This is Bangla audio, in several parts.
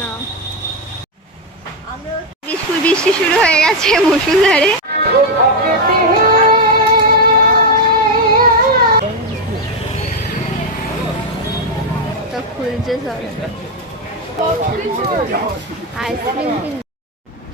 না। বৃষ্টি শুরু হয়ে গেছে মুসুলধারে।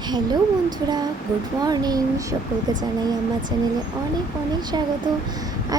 হ্যালো বন্ধুরা, গুড মর্নিং। সকলকে জানাই আমার চ্যানেলে অনেক অনেক স্বাগত।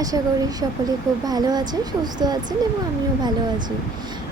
আশা করি সকলে খুব ভালো আছেন, সুস্থ আছেন এবং আমিও ভালো আছি।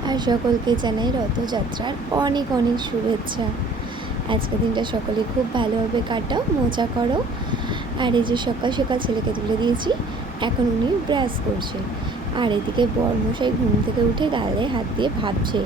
আর সকলকে জানাই রথযাত্রার অনেক অনেক শুভেচ্ছা। আজকের দিনটা সকলে খুব ভালোভাবে কাটাও মজা করো। আর এই যে সকাল সকাল ছেলেকে তুলে দিয়েছি এখন উনি ব্রাশ করছে। আর এদিকে বরমশাই ঘুম থেকে উঠে গালে হাত দিয়ে ভাবছে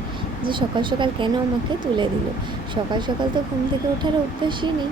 যে সকাল সকাল কেন আমাকে তুলে দিল? সকাল সকাল তো ঘুম থেকে ওঠার অভ্যাসই নেই।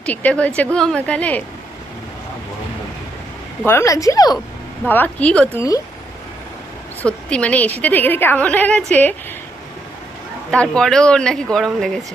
ঠিকঠাক হয়েছে ঘুম এখানে গরম লাগছিল? বাবা কি গো তুমি? সত্যি মানে এসিতে থেকে থেকে এমন হয়ে গেছে তারপরেও ওর নাকি গরম লেগেছে।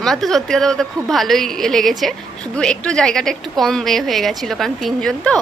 আমার তো সত্যি কথা বলতে খুব ভালোই লেগেছে। শুধু একটু জায়গাটা একটু কম এ হয়ে গেছিল কারণ তিনজন তো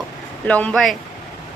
লম্বায়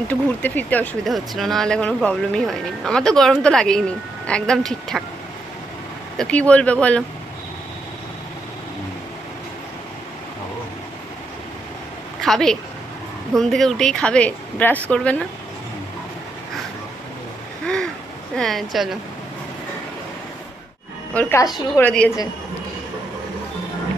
একটু ঘুরতে ফিরতে অসুবিধা হচ্ছিল নাহলে কোনো প্রবলেমই হয়নি। আমার তো গরম তো লাগেইনি একদম ঠিকঠাক। তো কি বলবে বলো? খাবে? ঘুম থেকে উঠেই খাবে? ব্রাশ করবে না? হ্যাঁ চলো। ওর কাজ শুরু করে দিয়েছে।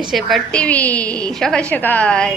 এসে পর টিভি সকাল সকাল।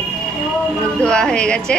ধোয়া হয়ে গেছে।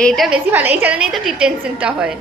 এইটা বেশি ভালো, এই চ্যানেলেই তো টেনশনটা হয়।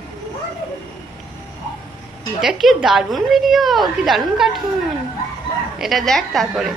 এটা কি দারুণ ভিডিও কি দারুণ কার্টুন এটা দেখ তারপরে।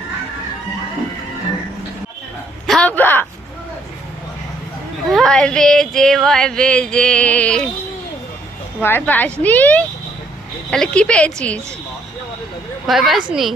হাবা! ভয় বেজে ভয় বেজে ভয় পাসনি? তাহলে কি পেয়েছিস? ভয় পাসনি?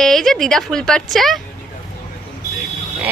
এই যে দিদা ফুল পাচ্ছে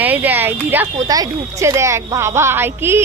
এই দেখ দিদা কোথায় ঢুকছে দেখ বাবা আয় কি?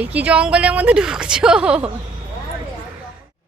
এই কি জঙ্গলের মধ্যে ঢুকছো?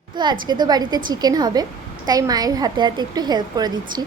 তো আজকে তো বাড়িতে চিকেন হবে তাই মায়ের হাতে হাতে একটু হেল্প করে দিচ্ছি।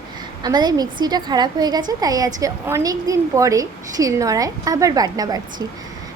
আমাদের মিক্সিটা খারাপ হয়ে গেছে তাই আজকে অনেক দিন পরে শিল নড়ায় আবার বাটনা বাটছি।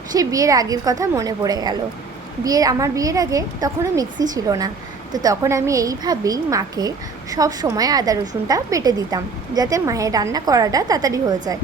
সে বিয়ের আগের কথা মনে পড়ে গেল। বিয়ের আমার বিয়ের আগে তখনও মিক্সি ছিল না। তো তখন আমি এইভাবেই মাকে সব সময় আদা রসুনটা বেটে দিতাম যাতে মায়ের রান্না করাটা তাড়াতাড়ি হয়ে যায়।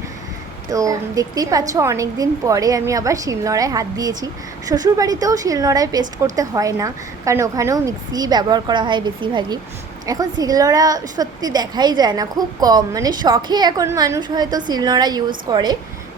তো দেখতেই পাচ্ছ অনেক দিন পরে আমি আবার শিলনোড়ায় হাত দিয়েছি। শ্বশুরবাড়িতেও শিলনোড়ায় পেস্ট করতে হয় না কারণ ওখানেও মিক্সি ব্যবহার করা হয় বেশিরভাগই। এখন শিলনোড়া সত্যি দেখাই যায় না, খুব কম। মানে শখে এখন মানুষ হয়তো শিলনোড়া ইউজ করে,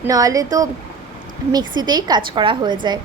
নাহলে তো মিক্সিতেই কাজ করা হয়ে যায়।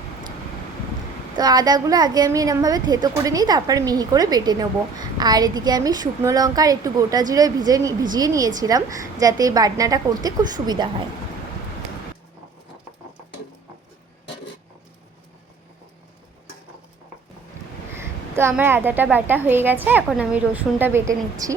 তো আদাগুলো আগে আমি এরমভাবে থেতো করে নিই, তারপরে মিহি করে বেটে নেব। আর এদিকে আমি শুকনো লঙ্কা আর একটু গোটা জিরে ভিজে ভিজিয়ে নিয়েছিলাম, যাতে বাটনাটা করতে খুব সুবিধা হয়। তো আমার আদাটা বাটা হয়ে গেছে, এখন আমি রসুনটা বেটে নিচ্ছি।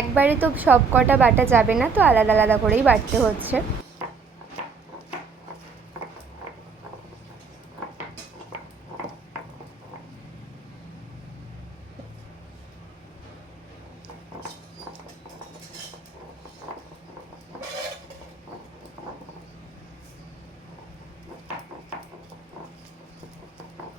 একবারে তো সব কটা বাটা যাবে না, তো আলাদা আলাদা করেই বাটতে হচ্ছে।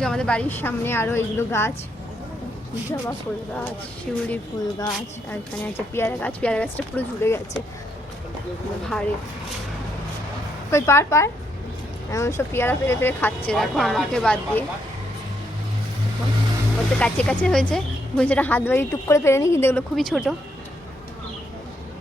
যে আমাদের বাড়ির সামনে আরও এগুলো গাছ। জবা ফুল গাছ শিউলি ফুল গাছ আর এখানে আছে পেয়ারা গাছ। পেয়ারা গাছটা পুরো ঝুলে গেছে। ভারে। কই পার পার। এমন সব পেয়ারা পেরে পেরে খাচ্ছে দেখো আমাকে বাদ দিয়ে। ওর তো কাছে কাছে হয়েছে। বলছে এটা হাত বাড়ি টুক করে পেরে নি কিন্তু এগুলো খুবই ছোট।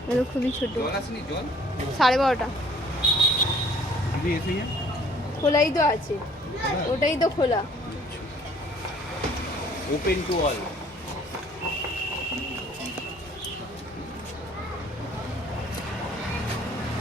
এগুলো খুবই ছোট। সাড়ে বারোটা। খোলাই তো আছে। ওটাই তো খোলা। ওপেন টু অল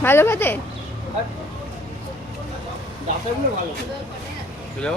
ভালো খেতে? চলে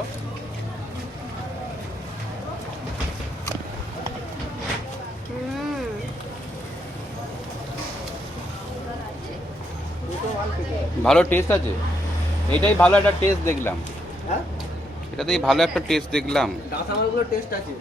ভালো টেস্ট আছে। এটাই ভালো একটা টেস্ট দেখলাম। হ্যাঁ? এটাতেই ভালো একটা টেস্ট দেখলাম। কাঁচামালগুলো টেস্ট আছে।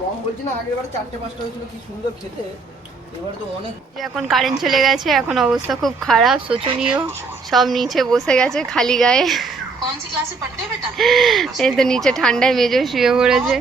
কম বলছি না আগের বারে চারটে পাঁচটা হয়েছিল কি সুন্দর খেতে। এবার তো অনেক এখন কারেন্ট চলে গেছে এখন অবস্থা খুব খারাপ শোচনীয়। সব নিচে বসে গেছে খালি গায়ে। এই তো নিচে ঠান্ডায় মেজে শুয়ে পড়েছে।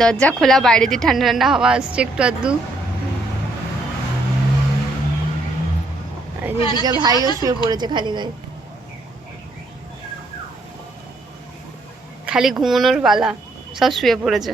দরজা খোলা বাইরে দিয়ে ঠান্ডা ঠান্ডা হাওয়া আসছে একটু আধটু। এদিকে ভাইও শুয়ে পড়েছে খালি গায়ে। খালি ঘুমানোর পালা, সব শুয়ে পড়েছে।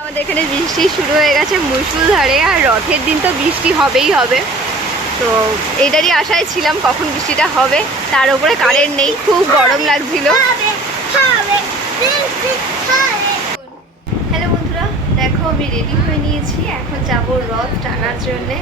আমাদের এখানে বৃষ্টি শুরু হয়ে গেছে মুসুলধারে আর রথের দিন তো বৃষ্টি হবেই হবে। তো এইটারই আশায় ছিলাম কখন বৃষ্টিটা হবে, তার উপরে কারেন্ট নেই, খুব গরম লাগছিল। হ্যালো বন্ধুরা, দেখো আমি রেডি হয়ে নিয়েছি, এখন যাব রথ টানার জন্যে।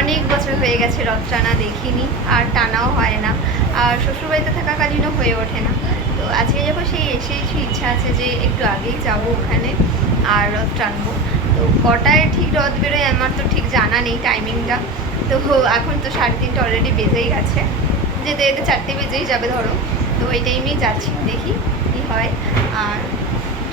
অনেক বছর হয়ে গেছে রথ টানা দেখিনি, আর টানাও হয় না। আর শ্বশুরবাড়িতে থাকাকালীনও হয়ে ওঠে না। আজকে যখন সেই এসেছি ইচ্ছা আছে যে একটু আগেই যাব ওখানে আর রথ টানবো। তো কটায় ঠিক রথ বেরোয় আমার তো ঠিক জানা নেই টাইমিংটা তো এখন তো সাড়ে তিনটে অলরেডি বেজেই গেছে। যেতে যেতে চারটে বেজেই যাবে ধরো। তো ওই টাইমেই যাচ্ছি, দেখি কী হয়। আর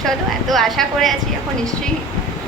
চলো, এত আশা করে আছি, এখন নিশ্চয়ই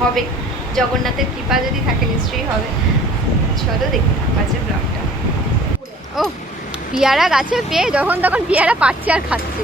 হবে। জগন্নাথের কৃপা যদি থাকে, নিশ্চয়ই হবে। চলো দেখি আছে ব্লগটা ও পিয়ারা গাছে পেয়ে যখন তখন পিয়ারা পাচ্ছে আর খাচ্ছে।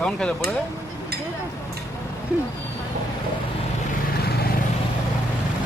কেমন খেতে বলে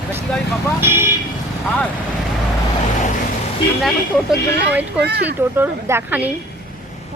বেশি গাড়ি বাবা আর? আমরা এখন টোটোর জন্য ওয়েট করছি টোটোর দেখা নেই।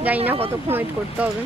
জানি না কতক্ষণ ওয়েট করতে হবে।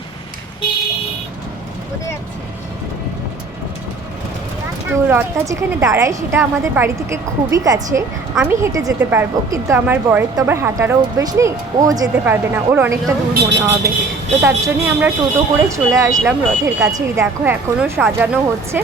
তো রথটা যেখানে দাঁড়ায় সেটা আমাদের বাড়ি থেকে খুবই কাছে। আমি হেঁটে যেতে পারব, কিন্তু আমার বরের তো আবার হাঁটারও অভ্যেস নেই, ও যেতে পারবে না, ওর অনেকটা দূর মনে হবে। তো তার জন্যে আমরা টোটো করে চলে আসলাম রথের কাছেই। দেখো এখনও সাজানো হচ্ছে,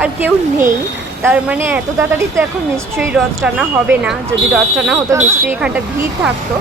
আর কেউ নেই। তার মানে এত তাড়াতাড়ি তো এখন নিশ্চয়ই রথ টানা হবে না। যদি রথ টানা হতো নিশ্চয়ই এখানটা ভিড় থাকতো।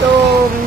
তো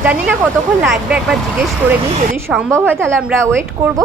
জানি না কতক্ষণ লাগবে, একবার জিজ্ঞেস করে নিই। যদি সম্ভব হয় তাহলে আমরা ওয়েট করব।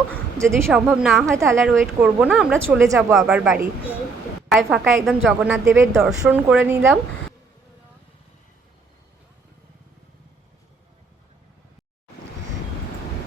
যদি সম্ভব না হয় তাহলে আর ওয়েট করব না, আমরা চলে যাব আবার বাড়ি। পায়ে ফাঁকা একদম জগন্নাথ দেবের দর্শন করে নিলাম।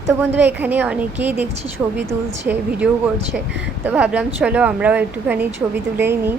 তো বন্ধুরা, এখানে অনেকেই দেখছি ছবি তুলছে ভিডিও করছে। তো ভাবলাম, চলো আমরাও একটুখানি ছবি তুলেই নিই।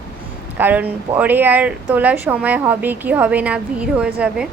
কারণ পরে আর তোলার সময় হবে কি হবে না, ভিড় হয়ে যাবে।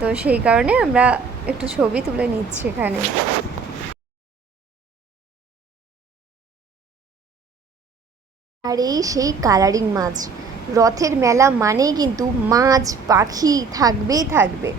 তো সেই কারণে আমরা একটু ছবি তুলে নিচ্ছি এখানে। আর এই সেই কালারিং মাছ। রথের মেলা মানেই কিন্তু মাছ, পাখি থাকবেই থাকবে।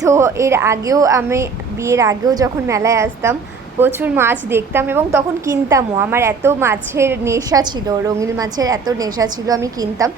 তো এর আগেও আমি, বিয়ের আগেও যখন মেলায় আসতাম, প্রচুর মাছ দেখতাম এবং তখন কিনতামও। আমার এত মাছের নেশা ছিল, রঙিন মাছের এত নেশা ছিল, আমি কিনতাম।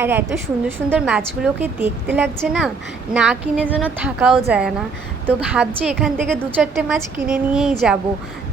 আর এত সুন্দর সুন্দর মাছগুলোকে দেখতে লাগছে না না কিনে যেন থাকাও যায় না। তো ভাবছি এখান থেকে দু চারটে মাছ কিনে নিয়েই যাব।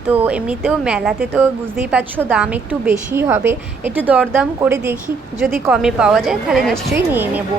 তো এমনিতেও মেলাতে তো বুঝতেই পারছ দাম একটু বেশিই হবে। একটু দরদাম করে দেখি, যদি কমে পাওয়া যায় তাহলে নিশ্চয়ই নিয়ে নেব।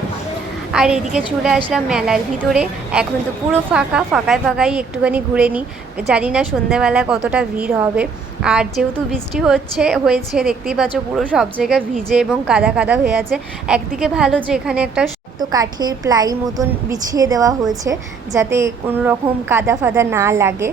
আর এদিকে চলে আসলাম মেলার ভিতরে। এখন তো পুরো ফাঁকা, ফাঁকায় ফাঁকাই একটুখানি ঘুরে নিই। জানি না সন্ধ্যাবেলা কতটা ভিড় হবে। আর যেহেতু বৃষ্টি হচ্ছে, হয়েছে, দেখতেই পাচ্ছ পুরো সব জায়গায় ভিজে এবং কাদা কাদা হয়ে আছে। একদিকে ভালো যে এখানে একটা শক্ত কাঠের প্লাই মতন বিছিয়ে দেওয়া হয়েছে যাতে কোনো রকম কাদা ফাদা না লাগে।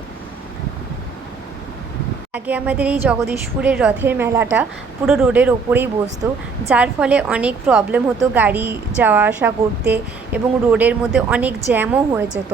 আগে আমাদের এই জগদীশপুরের রথের মেলাটা পুরো রোডের ওপরেই বসতো, যার ফলে অনেক প্রবলেম হতো গাড়ি যাওয়া আসা করতে এবং রোডের মধ্যে অনেক জ্যামও হয়ে যেত।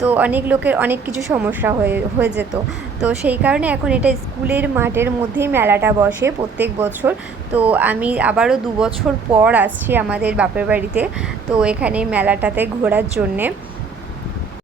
তো অনেক লোকের অনেক কিছু সমস্যা হয়ে হয়ে যেত। তো সেই কারণে এখন এটা স্কুলের মাঠের মধ্যেই মেলাটা বসে প্রত্যেক বছর। তো আমি আবারও দু বছর পর আসছি আমাদের বাপের বাড়িতে। তো এখানে মেলাটাতে ঘোরার জন্যে।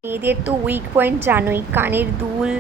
মেয়েদের তো উইক পয়েন্ট জানোই। কানের দুল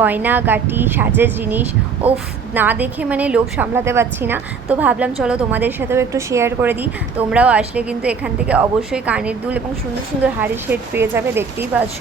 গয়না গাটি সাজের জিনিস। ওফ না দেখে মানে লোভ সামলাতে পারছি না। তো ভাবলাম চলো তোমাদের সাথেও একটু শেয়ার করে দিই। তোমরাও আসলে কিন্তু এখান থেকে অবশ্যই কানের দুল এবং সুন্দর সুন্দর হাড়ের সেট পেয়ে যাবে দেখতেই পাচ্ছ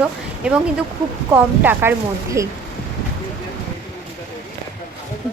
এবং কিন্তু খুব কম টাকার মধ্যেই।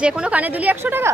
যে কোনো কানের দুলি একশো টাকা?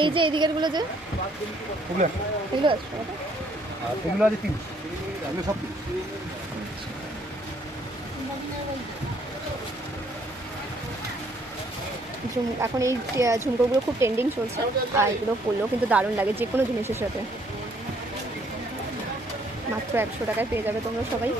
এই যে এদিকেরগুলো যে? এগুলো আর এগুলো আছে তিরিশ এগুলো সব তিরিশ ঝুম এখন এই ঝুমকোগুলো খুব ট্রেন্ডিং চলছে। আর এগুলো পরলেও কিন্তু দারুণ লাগে যে কোনো জিনিসের সাথে। মাত্র একশো টাকায় পেয়ে যাবে তোমরা সবাই।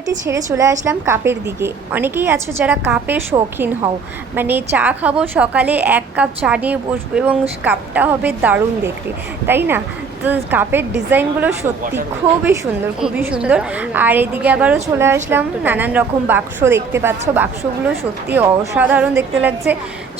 জায়গাটি ছেড়ে চলে আসলাম কাপের দিকে। অনেকেই আছো যারা কাপের শৌখিন হও। মানে চা খাব সকালে এক কাপ চা নিয়ে বসবো এবং কাপটা হবে দারুণ দেখতে। তাই না? তো কাপের ডিজাইনগুলো সত্যি খুবই সুন্দর খুবই সুন্দর। আর এদিকে আবারও চলে আসলাম নানান রকম বাক্স দেখতে পাচ্ছ। বাক্সগুলো সত্যি অসাধারণ দেখতে লাগছে।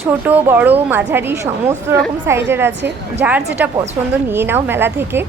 ছোট বড় মাঝারি সমস্ত রকম সাইজের আছে। যার যেটা পছন্দ নিয়ে নাও মেলা থেকে।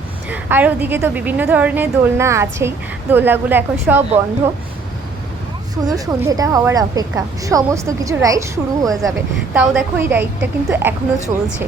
আর ওদিকে তো বিভিন্ন ধরনের দোলনা আছেই। দোলনাগুলো এখন সব বন্ধ। শুধু সন্ধেটা হওয়ার অপেক্ষা। সমস্ত কিছু রাইড শুরু হয়ে যাবে। তাও দেখো এই রাইডটা কিন্তু এখনও চলছে।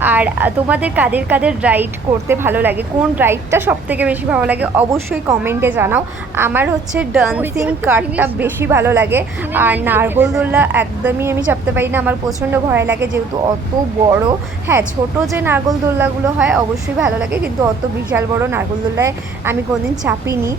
আর তোমাদের কাদের কাদের রাইড করতে ভালো লাগে? কোন রাইডটা সব থেকে বেশি ভালো লাগে? অবশ্যই কমেন্টে জানাও। আমার হচ্ছে ডান্সিং কার্ডটা বেশি ভালো লাগে। আর নারগোলদোল্লা একদমই আমি চাপতে পারি না আমার প্রচণ্ড ভয় লাগে যেহেতু অত বড়। হ্যাঁ ছোট যে নারগোলদোল্লাগুলো হয় অবশ্যই ভালো লাগে কিন্তু অত বিশাল বড় নারগোলদোল্লায় আমি কোনোদিন চাপিনি।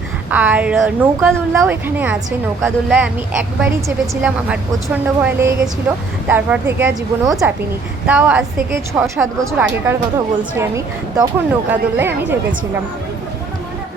আর নৌকা নৌকাদোল্লাও এখানে আছে। নৌকাদোল্লায় আমি একবারই চেপেছিলাম আমার প্রচণ্ড ভয় লেগে গেছিল তারপর থেকে আর জীবনেও চাপিনি। তাও আজ থেকে ছ সাত বছর আগেকার কথা বলছি আমি তখন নৌকাদোল্লায় আমি চেপেছিলাম।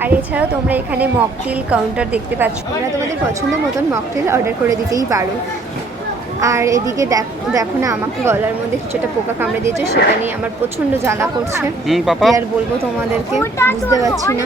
আর এছাড়াও তোমরা এখানে মকটেল কাউন্টার দেখতে পাচ্ছ। তোমরা তোমাদের পছন্দ মতন মকটেল অর্ডার করে দিতেই পারো। আর এদিকে দেখ- দেখো না আমাকে গলার মধ্যে কিছুটা পোকা কামড়ে দিয়েছে সেটা নিয়ে আমার প্রচণ্ড জ্বালা করছে। আর বলব তোমাদেরকে বুঝতে পারছি না।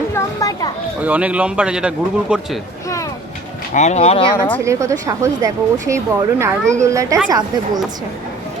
ওই অনেক লম্বাটা যেটা গুড়গুড় করছে। হ্যাঁ। আর আর আর আমার? ছেলের কত সাহস দেখো ও সেই বড় নারকেল দোল্লাটা চাপবে বলছে।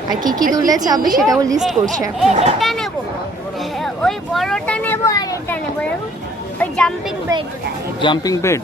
আর কি কি দোল্লায় চাপবে সেটাও লিস্ট করছে এখন। এটা নেব। হ্যাঁ, ওই বড়টা নেব আর এটা নেব। ওই জাম্পিং বেডটা জাম্পিং বেড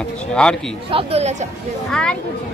আচ্ছা আর কি? সব আর কিছু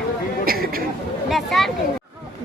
আর কিছু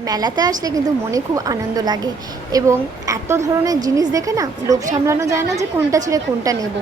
মেলাতে আসলে কিন্তু মনে খুব আনন্দ লাগে এবং এত ধরনের জিনিস দেখে না লোভ সামলানো যায় না যে কোনটা ছেড়ে কোনটা নেব।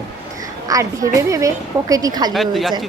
আর ভেবে ভেবে পকেটই খালি হ্যাঁ হয়ে যায়।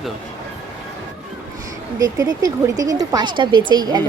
দেখতে দেখতে ঘড়িতে কিন্তু পাঁচটা বেজেই গেল।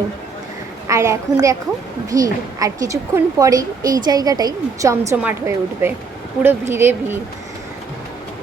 আর এখন দেখো ভিড় আর কিছুক্ষণ পরেই এই জায়গাটাই জমজমাট হয়ে উঠবে। পুরো ভিড়ে ভিড়।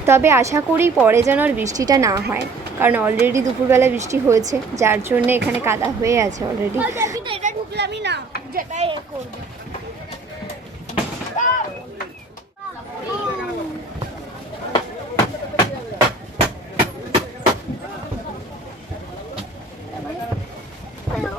তবে আশা করি পরে যেন আর বৃষ্টিটা না হয় কারণ অলরেডি দুপুরবেলা বৃষ্টি হয়েছে যার জন্য এখানে কাদা হয়ে আছে অলরেডি ওই এটা ঢুকলামই না। যেটা এ করবে।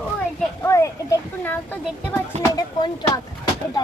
ও, এটা- ও, এটা একটু নাও তো দেখতে পাচ্ছি না এটা কোন ট্রাক? এটা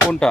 কোনটা?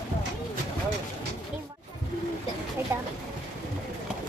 এটা।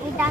এটা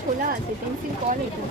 ছোলা আছে পেন্সিল কল এটা।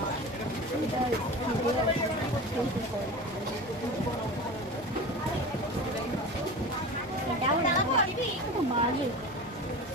বাজে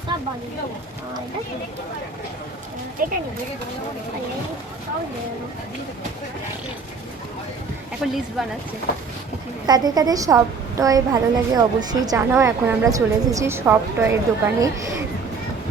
সব বাজে এটা নিবি। এখন লিস্ট সব টয় ভালো লাগে অবশ্যই জানাও। এখন আমরা চলে এসেছি সব টয়ের দোকানে।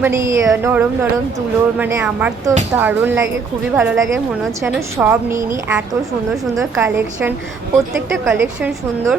মানে নরম নরম তুলোর মানে আমার তো দারুণ লাগে, খুবই ভালো লাগে। মনে হচ্ছে যেন সব নিয়ে নিই। এত সুন্দর সুন্দর কালেকশন প্রত্যেকটা কালেকশন সুন্দর।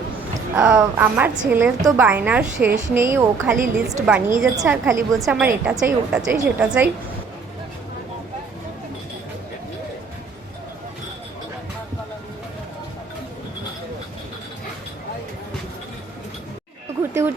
আমার ছেলের তো বায়নার শেষ নেই। ও খালি লিস্ট বানিয়ে যাচ্ছে আর খালি বলছে, আমার এটা চাই, ওটা চাই, সেটা চাই।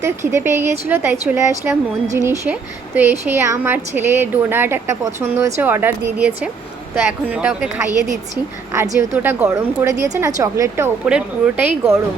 মুহূর্তে খিদে পেয়ে গিয়েছিল তাই চলে আসলাম মন জিনিসে। তো এসে আমার ছেলে ডোনাট একটা পছন্দ হয়েছে অর্ডার দিয়ে দিয়েছে। তো এখন ওটা ওকে খাইয়ে দিচ্ছি। আর যেহেতু ওটা গরম করে দিয়েছে না চকলেটটা ওপরের পুরোটাই গরম।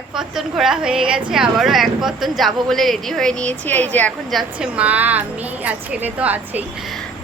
এক পত্তন ঘোরা হয়ে গেছে আবারও এক পত্তন যাব বলে রেডি হয়ে নিয়েছি। এই যে এখন যাচ্ছে মা আমি আর ছেলে তো আছেই।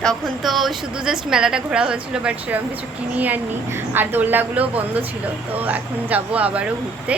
তখন তো শুধু জাস্ট মেলাটা ঘোরা হয়েছিল বাট সেরকম কিছু কিনি আর নি। আর দোলনাগুলোও বন্ধ ছিল তো এখন যাব আবারও ঘুরতে।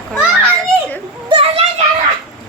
এখন যাচ্ছে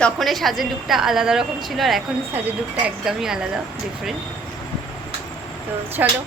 তখন এই সাজের লুকটা আলাদা রকম ছিল আর এখন সাজের লুকটা একদমই আলাদা ডিফারেন্ট তো চলো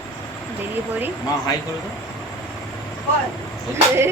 বেরিয়ে পড়ি। মা হাই করে দাও।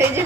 এই যে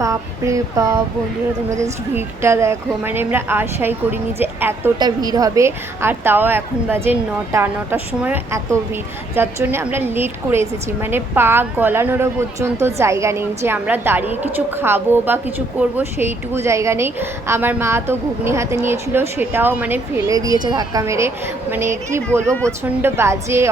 বাপরে বাপ, বন্ধুরা, তোমরা জাস্ট ভিড়টা দেখো। মানে আমরা আশাই করিনি যে এতটা ভিড় হবে, আর তাও এখন বাজে নটা। নটার সময়ও এত ভিড়। যার জন্য আমরা লেট করে এসেছি। মানে পা গলানোরও পর্যন্ত জায়গা নেই যে আমরা দাঁড়িয়ে কিছু খাব বা কিছু করব সেইটুকু জায়গা নেই। আমার মা তো ঘুগনি হাতে নিয়েছিল, সেটাও মানে ফেলে দিয়েছে ধাক্কা মেরে। মানে কি বলব, প্রচণ্ড বাজে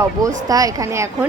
অবস্থা এখানে এখন।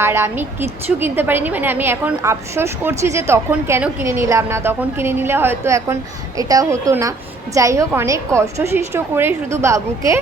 আর আমি কিচ্ছু কিনতে পারিনি মানে আমি এখন আফসোস করছি যে তখন কেন কিনে নিলাম না, তখন কিনে নিলে হয়তো এখন এটা হতো না। যাই হোক, অনেক কষ্টসৃষ্ট করে শুধু বাবুকে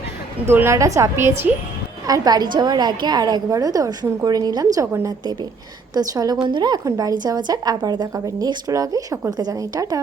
দোলনাটা চাপিয়েছি। আর বাড়ি যাওয়ার আগে আর একবারও দর্শন করে নিলাম জগন্নাথ দেবের। তো চলো বন্ধুরা, এখন বাড়ি যাওয়া যাক, আবার দেখাবেন নেক্সট ব্লগে সকলকে জানাই টাটা।